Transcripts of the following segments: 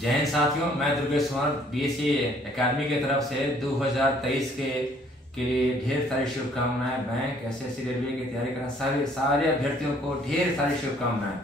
जय हिंद साथियों, मैं दुर्गेश कुमार बीएससी एकेडमी की तरफ़ से 2023 के के लिए ढेर सारी शुभकामनाएँ। बैंक एसएससी रेलवे की तैयारी करना सारे सारे अभ्यर्थियों को ढेर सारी शुभकामनाएँ।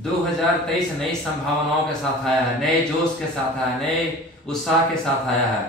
2023 नई संभावनाओं के साथ आया है, नए जोश के साथ आया नए उत्साह के साथ आया है।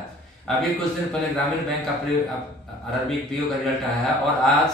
अभी कुछ दिन पहले ग्रामीण बैंक का अरबिक पीओ का रिज़ल्ट आया है और आज,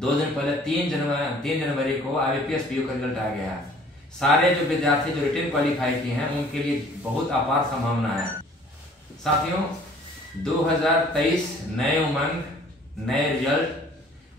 दो दिन पहले, तीन जनवरी तीन जनवरी को आईपीएस पीओ का रिज़ल्ट आ गया है। सारे जो विद्यार्थी जो रिटर्न क्वालिफाई किए हैं, उनके लिए बहुत अपार संभावना है। साथियों 2023 नए उमंग, नए रिज़ल्ट,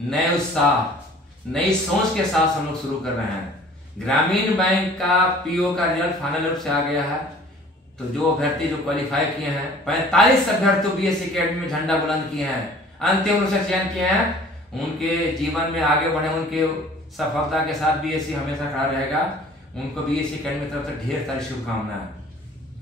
नए उत्साह, नई सोच के साथ हम लोग शुरू कर रहे हैं। ग्रामीण बैंक का पीओ का रिज़ल्ट फाइनल रूप से आ गया है। तो जो अभ्यर्थी जो क्वालिफाई किए हैं, पैंतालीस अभ्यर्थी बीएससी अकेडमी में झंडा बुलंद किए हैं। अंतिम रूप से चयन किए हैं। उनके जीवन में आगे बढ़े, उनके सफलता के साथ बीएससी हमेशा खड़ा रहेगा। उनको भी बीएससी अकेडमी तरफ़ से ढेर सारी शुभकामनाएँ।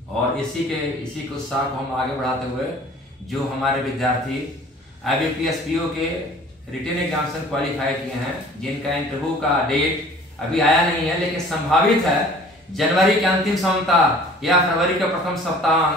और इसी के इसी के उत्साह को हम आगे बढ़ाते हुए, जो हमारे विद्यार्थी आईबीपीएस पीओ के रिटर्न एग्जामिनेशन क्वालिफाई किए हैं, जिनका इंटरव्यू का डेट अभी आया नहीं है, लेकिन संभावित है, जनवरी के अंतिम सप्ताह या फरवरी के प्रथम सप्ताह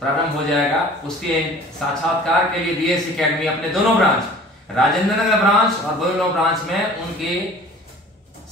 प्रारंभ हो जाएगा। उसके साक्षात्कार के लिए बी बीएससी अकेडमी अपने दोनों ब्रांच राजेंद्र नगर ब्रांच और बोलो ब्रांच में उनके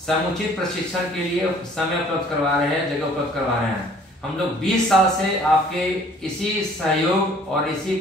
समुचित प्रशिक्षण के लिए समय उपलब्ध करवा रहे हैं, जगह उपलब्ध करवा रहे हैं। हम लोग 20 साल से आपके इसी सहयोग और इसी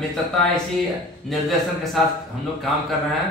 मित्रता, इसी निर्देशन के साथ हम लोग काम कर रहे हैं।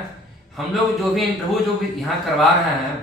हम लोग जो भी इंटरव्यू जो भी यहाँ करवा रहे हैं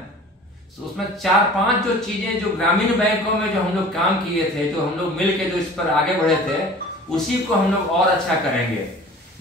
तो उसमें चार पाँच जो चीज़ें जो ग्रामीण बैंकों में जो हम लोग काम किए थे, जो हम लोग मिल के जो इस पर आगे बढ़े थे, उसी को हम लोग और अच्छा करेंगे।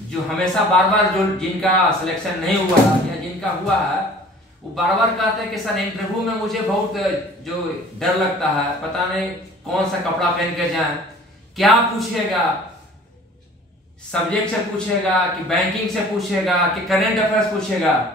जो हमेशा बार बार जो जिनका सिलेक्शन नहीं हुआ या जिनका हुआ है वो बार बार कहते हैं कि, सर इंटरव्यू में मुझे बहुत, जो डर लगता है, पता नहीं कौन सा कपड़ा पहन के जाए। क्या पूछेगा? सब्जेक्ट से पूछेगा कि बैंकिंग से पूछेगा कि करेंट अफेयर्स पूछेगा।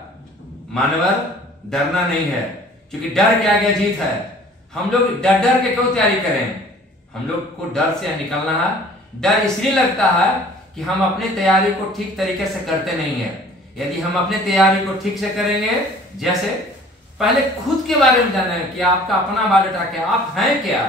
मानवर, डरना नहीं है, क्योंकि डर के आगे जीत है। हम लोग डर डर के क्यों तैयारी करें? हम लोग को डर से निकलना है। डर इसलिए लगता है कि हम अपनी तैयारी को ठीक तरीके से करते नहीं है। यदि हम अपनी तैयारी को ठीक से करेंगे, जैसे पहले खुद के बारे में जाने कि आपका अपना बायोडाटा क्या आप हैं क्या?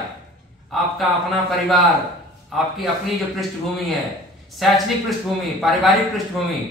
आपका अपना परिवार, आपकी अपनी जो पृष्ठभूमि है, शैक्षणिक पृष्ठभूमि, पारिवारिक पृष्ठभूमि,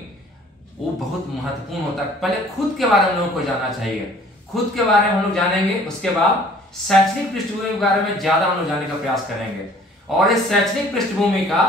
वो बहुत महत्वपूर्ण होता है। पहले खुद के बारे में लोगों को जानना चाहिए। खुद के बारे में हम लोग जानेंगे, उसके बाद शैक्षणिक पृष्ठभूमि के बारे में ज़्यादा हम लोग जानने का प्रयास करेंगे। और इस शैक्षणिक पृष्ठभूमि का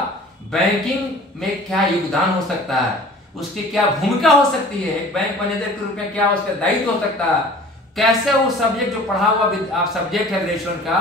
बैंकिंग में क्या योगदान हो सकता है? उसकी क्या भूमिका हो सकती है? एक बैंक मैनेजर के रूप में क्या उसका दायित्व हो सकता है? कैसे वो सब्जेक्ट जो पढ़ा हुआ आप सब्जेक्ट है ग्रेजुएशन का,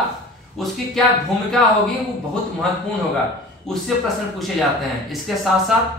उसकी क्या भूमिका होगी? वो बहुत महत्वपूर्ण होगा। उससे प्रश्न पूछे जाते हैं। इसके साथ साथ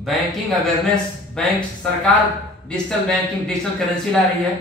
बैंकिंग अवेयरनेस बैंक सरकार डिजिटल बैंकिंग डिजिटल करेंसी ला रही है।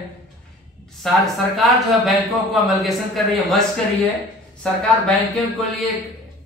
सरकार जो है बैंकों को अमलगेशन कर रही है मर्ज कर रही है। सरकार बैंकिंग के लिए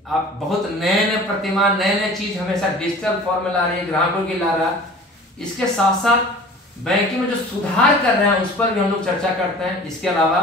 आप बहुत नए नए प्रतिमा नए नए चीज़ हमेशा डिजिटल फॉर्म में ला रही है, ग्राहकों की ला रहा है। इसके साथ साथ बैंकिंग में जो सुधार कर रहे हैं, उस पर भी हम लोग चर्चा करते हैं। इसके अलावा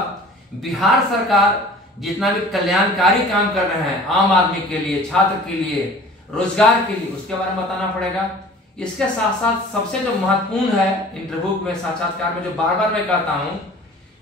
बिहार सरकार जितना भी कल्याणकारी काम कर रहे हैं, आम आदमी के लिए, छात्र के लिए, रोज़गार के लिए, उसके बारे में बताना पड़ेगा। इसके साथ साथ सबसे जो महत्वपूर्ण है इंटरव्यू में, साक्षात्कार में, जो बार बार मैं कहता हूँ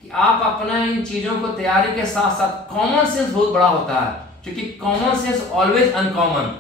कि आप अपना इन चीज़ों को तैयारी के साथ साथ कॉमन सेंस बहुत बड़ा होता है। क्योंकि कॉमन सेंस ऑलवेज अनकॉमन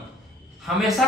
हमेशा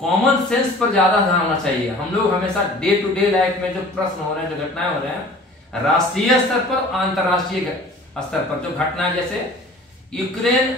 कॉमन सेंस पर ज़्यादा ध्यान होना चाहिए। हम लोग हमेशा डे टू डे लाइफ में जो प्रश्न हो रहे हैं, जो घटनाएँ हो रहे हैं, राष्ट्रीय स्तर पर, अंतरराष्ट्रीय स्तर पर जो घटनाएँ, जैसे यूक्रेन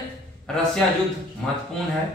रशिया युद्ध महत्वपूर्ण है।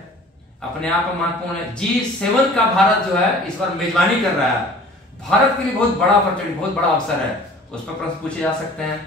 अपने आप में महत्वपूर्ण है। जी सेवन का भारत जो है, इस बार मेजबानी कर रहा है। भारत के लिए बहुत बड़ा अपॉर्चुनिटी बहुत बड़ा अवसर है। उस पर प्रश्न पूछे जा सकते हैं।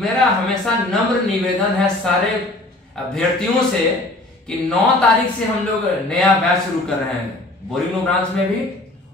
मेरा हमेशा नम्र निवेदन है सारे अभ्यर्थियों से कि 9 तारीख से हम लोग नया बैच शुरू कर रहे हैं। बोरिंगो ब्रांच में भी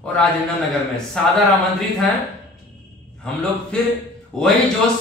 और राजेंद्र नगर में। सादर आमंत्रित हैं। हम लोग फिर वही जोश,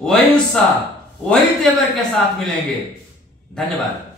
वही उत्साह, वही तेवर के साथ मिलेंगे। धन्यवाद।